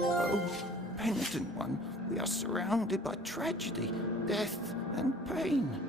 Oh, penitent one, we are surrounded by tragedy, death, and pain.